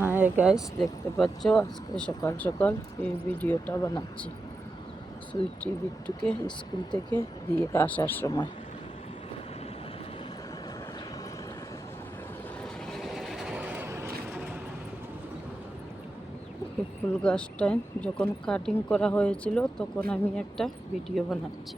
হ্যাঁ গাইস দেখতে পাচ্ছ? আজকে সকাল সকাল এই ভিডিওটা বানাচ্ছি। সুইটি বিট্টুকে স্কুল থেকে দিয়ে আসার সময়। ফুল গাছটায় যখন কাটিং করা হয়েছিল, তখন আমি একটা ভিডিও বানাচ্ছি।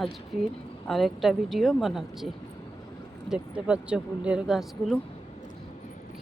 আজ ফির আরেকটা ভিডিও বানাচ্ছি। দেখতে পাচ্ছ ফুলের গাছগুলো?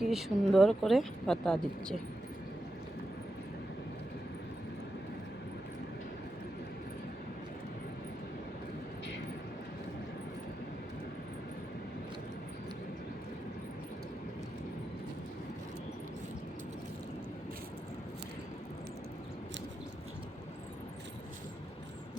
কি সুন্দর করে পাতা দিচ্ছে।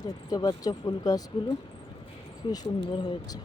দেখতে পাচ্ছ ফুল গাছগুলো কি সুন্দর হয়েছে।